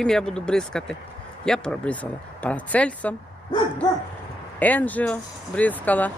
Чим я буду бризкати? Я пробризала парацельсом, енджіо бризкала,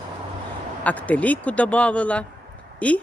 актеліку додавала і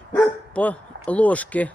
по ложки,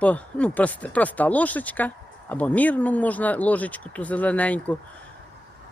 по, ну, проста, проста ложечка, або мірну можна ложечку ту зелененьку,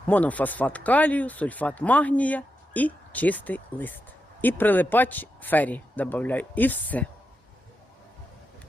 монофосфат калію, сульфат магнія і чистий лист. І прилипач фері додаю. І все.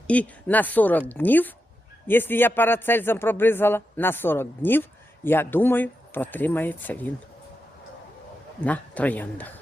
І на 40 днів, якщо я парацельзом пробризала, на 40 днів, я думаю, протримається він на трояндах.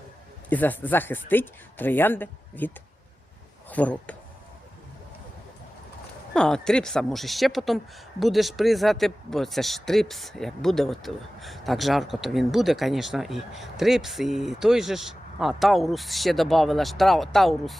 І захистить троянди від хвороб. Ну, а трипса, може, ще потім будеш призгати, бо це ж трипс, як буде, от, так жарко, то він буде, звісно, і трипс, і той же ж. А, таурус ще додавала таурус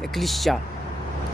від кліща.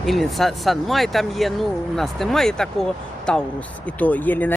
І Сан Май там є, ну у нас немає такого таурус, і то єлі